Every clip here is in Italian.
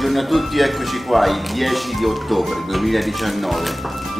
Buongiorno a tutti, eccoci qua, il 10 di ottobre 2019,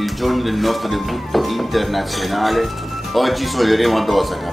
il giorno del nostro debutto internazionale. Oggi soglieremo ad Osaka,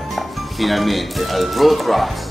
finalmente, al Road Tracks.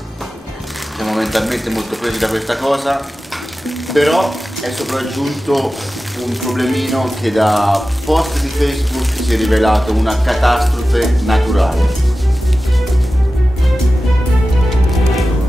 Siamo mentalmente molto presi da questa cosa, però è sopraggiunto un problemino che da post di Facebook si è rivelato una catastrofe naturale.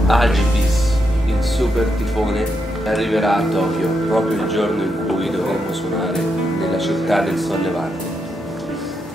Agibis, il super tifone, arriverà a Tokyo proprio il giorno in cui dovremo suonare nella città del sollevante.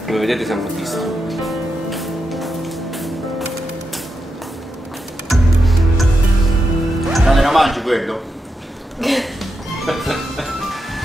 Come vedete siamo distrutti. Ne lo mangi quello?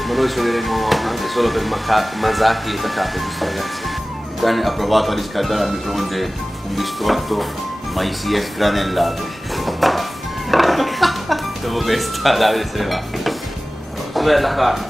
Ma noi suoneremo anche solo per Maka- Masaki e Takato, giusto ragazzi? Dan ha provato a riscaldare al microonde un biscotto, ma gli si è sgranellato. Dopo questa Davide se ne va. Dov'è la carne?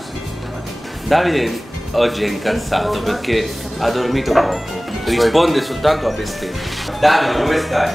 Davide oggi è incazzato perché ha dormito poco. Risponde soltanto a bestemmie. Davide, come stai?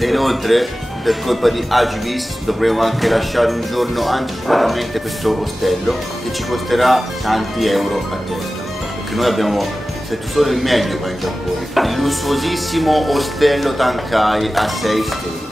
E inoltre, per colpa di Agibis, dovremo anche lasciare un giorno anticipatamente questo ostello che ci costerà tanti euro a testa. Perché noi abbiamo scelto solo il meglio qua in Giappone. Il lussuosissimo ostello Tankai a 6 stelle.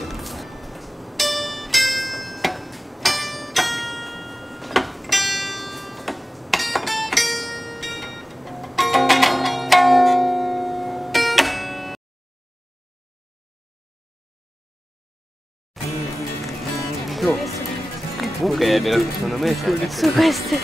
È vero, secondo me cioè, su queste.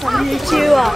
Konnichiwa.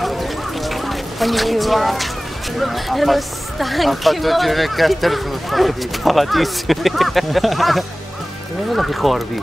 Konnichiwa. Erano stanchi. ma- del cartello sono stati. Palatissimi. Guarda che corvi.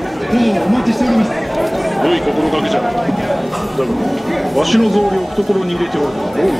もうお待ちしております。良い心がけじゃだがわしの草履を懐に入れておるのはどういう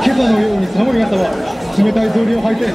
今朝のように寒い朝は冷たい草履を履いて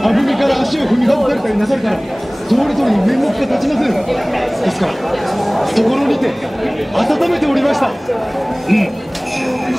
あぶみから足を踏み外されたりなされたら草履取りに面目が立ちませんですから懐にて温めておりましたさん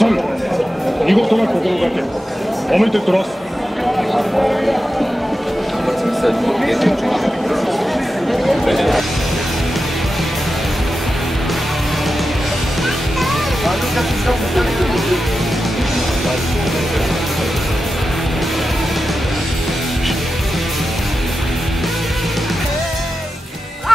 最後見事な心がけおめでとらす。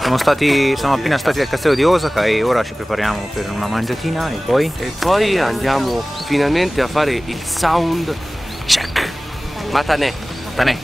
Siamo, stati, siamo appena stati al castello di Osaka e ora ci prepariamo per una mangiatina e poi E poi andiamo finalmente a fare il sound. Matane. Tanè.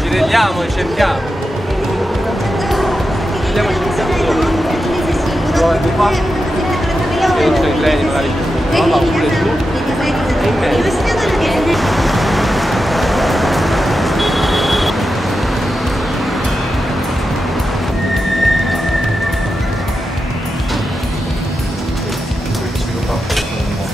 Ci rendiamo e cerchiamo. Andiamo e cerchiamo. Guarda qua. ぜひ皆さんしながらですね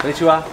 こんにちは。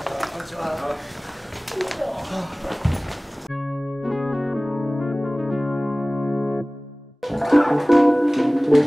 Anche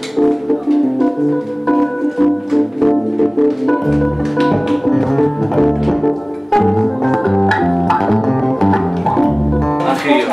io.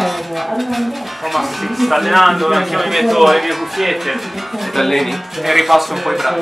Oh, ma si sta allenando, anche io mi metto le mie cuffiette. E ti alleni? E ripasso un po' i bravi.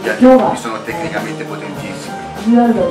Gli bracci. Sono tecnicamente potentissimi,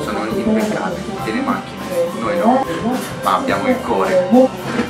sono impeccabili, te ne macchine noi no, ma abbiamo il cuore,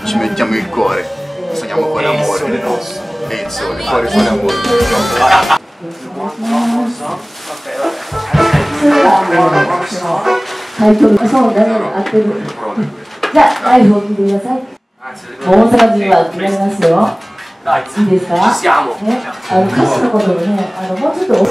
ci mettiamo il cuore, sogniamo con l'amore e il sole, cuore, sole, amore. タイトルそうだね合ってるじゃあライフを見てください大阪人は決まりますよいいですかねあの歌詞のことでねあのもうちょっと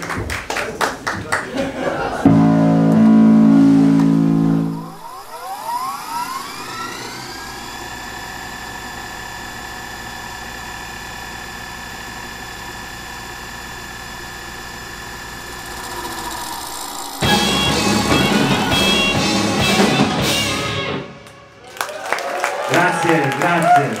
Grazie.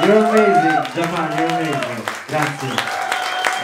You're amazing, Japan, you're amazing. Grazie.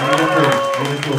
Arigato, arigato.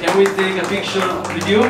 Can we take a picture with you?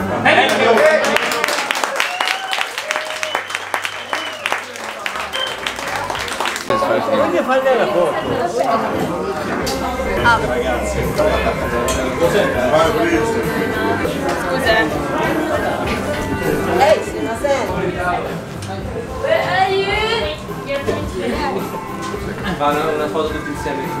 Fanno una foto tutti insieme sul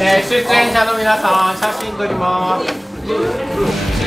えー、出演者の皆さん、写真撮ります。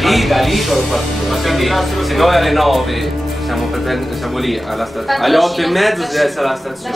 Lì, da lì sono qualcuno. Quindi se noi alle 9 siamo, per prendere- siamo lì alla stazione, alle 8 e mezzo si deve essere alla stazione.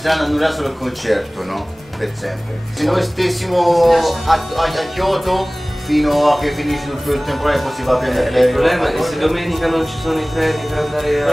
Saranno annullare solo il concerto, no? Per sempre. Se noi stessimo a, a, a Kyoto fino a che finisce tutto il temporale poi si va a prendere Il l'aereo. problema è se domenica non ci sono i treni per andare a...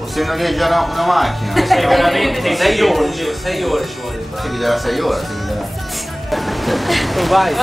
O se non riesce una, una macchina. Sei veramente 6 ore, 6 ore ci vuole. Si mi darà 6 ore, si mi darà. Bye.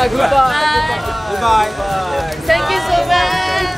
Thank you so much.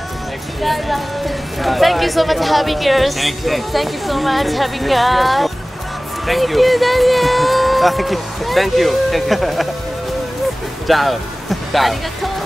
Thank you so much having us. Thank you so much having us. Thank you, Daniel. Thank you, thank you. Ciao. Ciao.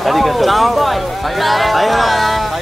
Arigato. Ciao. Sayonara.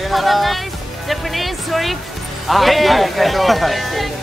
Have a nice Japanese trip. Ah, Yeah. arigato.